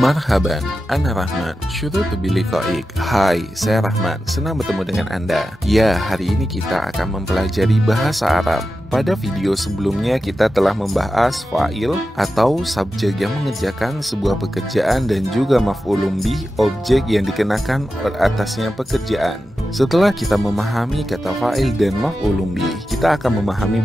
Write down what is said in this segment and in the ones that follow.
Marhaban, Ana Rahman, syukur tebili koik Hai, saya Rahman, senang bertemu dengan Anda. Ya, hari ini kita akan mempelajari bahasa Arab. Pada video sebelumnya kita telah membahas fa'il atau subjek yang mengerjakan sebuah pekerjaan dan juga maf'ulun bih, objek yang dikenakan atasnya pekerjaan. Setelah kita memahami kata fa'il dan maf'ulun bih, kita akan memahami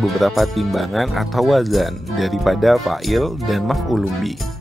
beberapa timbangan atau wazan daripada fa'il dan maf'ulun bih.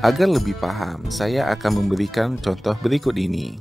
Agar lebih paham, saya akan memberikan contoh berikut ini.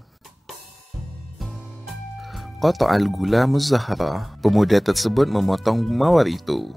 Koto al-gula muzahara, pemuda tersebut memotong mawar itu.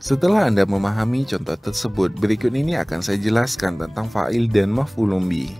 Setelah Anda memahami contoh tersebut, berikut ini akan saya jelaskan tentang fa'il dan maf'ulun bih.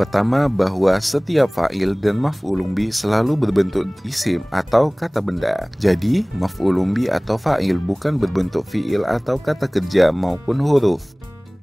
Pertama, bahwa setiap fa'il dan maf'ulun bi selalu berbentuk isim atau kata benda. Jadi, maf'ulun bi atau fa'il bukan berbentuk fi'il atau kata kerja maupun huruf.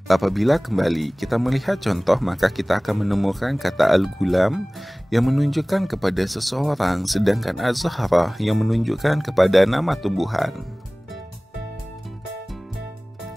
Apabila kembali kita melihat contoh, maka kita akan menemukan kata al-gulam yang menunjukkan kepada seseorang, sedangkan az-zahra yang menunjukkan kepada nama tumbuhan.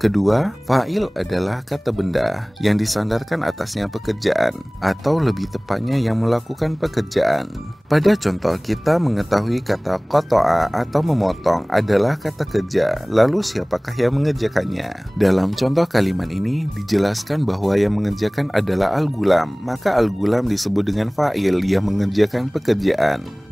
Kedua, fa'il adalah kata benda yang disandarkan atasnya pekerjaan atau lebih tepatnya yang melakukan pekerjaan. Pada contoh, kita mengetahui kata kotoa atau memotong adalah kata kerja, lalu siapakah yang mengerjakannya? Dalam contoh kalimat ini dijelaskan bahwa yang mengerjakan adalah al-gulam, maka al-gulam disebut dengan fa'il yang mengerjakan pekerjaan.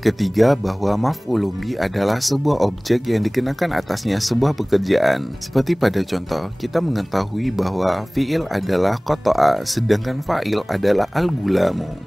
Ketiga, bahwa maf'ulun bi adalah sebuah objek yang dikenakan atasnya sebuah pekerjaan. Seperti pada contoh, kita mengetahui bahwa fi'il adalah kotoa, sedangkan fa'il adalah al-gulamu.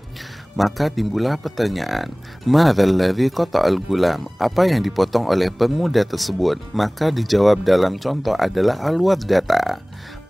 Maka timbullah pertanyaan, Madzalladzi kota al-gulam? Apa yang dipotong oleh pemuda tersebut? Maka dijawab dalam contoh adalah al data.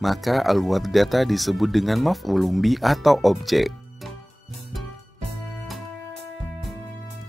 Maka al data disebut dengan maf'ulun bi atau objek.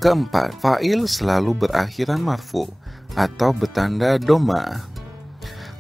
Keempat, fa'il selalu berakhiran marfu atau bertanda doma.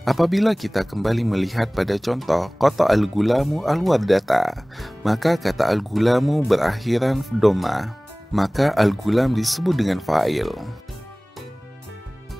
Apabila kita kembali melihat pada contoh kota al-gulamu al-wardata, maka kata al-gulamu berakhiran doma, maka al-gulam disebut dengan fa'il.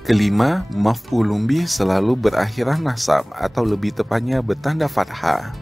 Kelima, maf'ulun bih selalu berakhiran nasab atau lebih tepatnya bertanda fathah.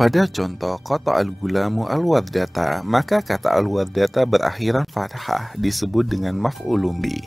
Pada contoh kota al-gulamu al-wardata, maka kata al-wardata berakhiran fathah disebut dengan maf'ulun bi.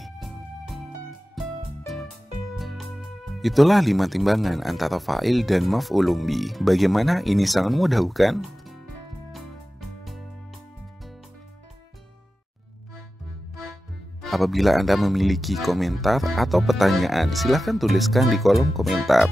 Itulah lima timbangan antara fa'il dan maf'ulun bi. Bagaimana ini sangat mudah bukan? Apabila Anda memiliki komentar atau pertanyaan, silahkan tuliskan di kolom komentar.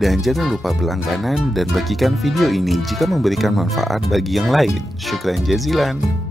Dan jangan lupa berlangganan dan bagikan video ini jika memberikan manfaat bagi yang lain. Syukran jazilan.